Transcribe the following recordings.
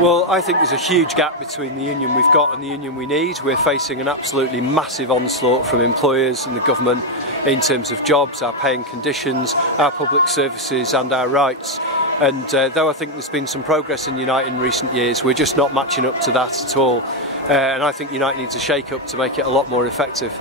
Well, I think there's a huge gap between the union we've got and the union we need. We're facing an absolutely massive onslaught from employers and the government in terms of jobs, our pay and conditions, our public services, and our rights. And uh, though I think there's been some progress in Unite in recent years, we're just not matching up to that at all. Uh, and I think Unite needs a shake up to make it a lot more effective.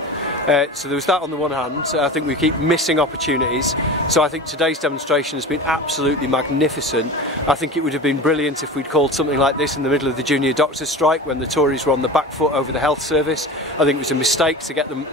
Uh, so there was that on the one hand. I think we keep missing opportunities. So I think today's demonstration has been absolutely magnificent. I think it would have been brilliant if we'd called something like this in the middle of the junior doctors' strike when the Tories were on the back foot over the health service. I think it was a mistake to get them,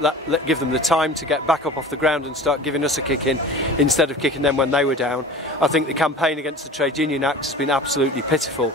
give them the time to get back up off the ground and start giving us a kick in instead of kicking them when they were down. I think the campaign against the Trade Union Act has been absolutely pitiful.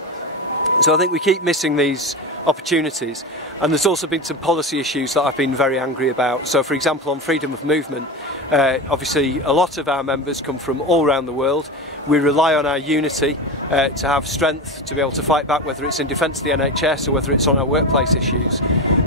So I think we keep missing these opportunities. And there's also been some policy issues that I've been very angry about. So, for example, on freedom of movement, uh, obviously a lot of our members come from all around the world. We rely on our unity uh, to have strength to be able to fight back, whether it's in defence of the NHS or whether it's on our workplace issues.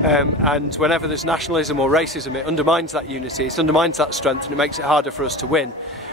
Um, and whenever there's nationalism or racism, it undermines that unity, it undermines that strength, and it makes it harder for us to win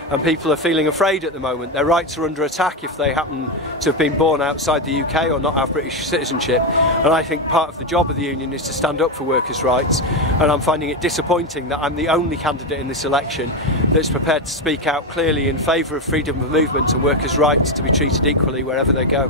and people are feeling afraid at the moment. Their rights are under attack if they happen to have been born outside the UK or not have British citizenship. And I think part of the job of the union is to stand up for workers' rights. And I'm finding it disappointing that I'm the only candidate in this election that's prepared to speak out clearly in favour of freedom of movement and workers' rights to be treated equally wherever they go.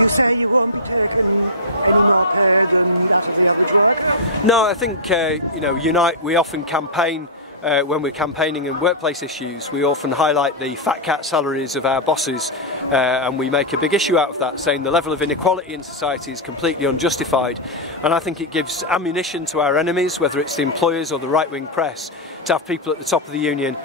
You say you won't be taken any more pay than that of the average worker? No, I think uh, you know, Unite. We often campaign uh, when we're campaigning in workplace issues, we often highlight the fat cat salaries of our bosses uh, and we make a big issue out of that, saying the level of inequality in society is completely unjustified. And I think it gives ammunition to our enemies, whether it's the employers or the right wing press, to have people at the top of the union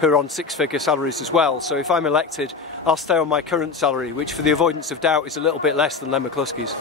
who are on six figure salaries as well. So if I'm elected, I'll stay on my current salary, which for the avoidance of doubt is a little bit less than Len McCluskey's.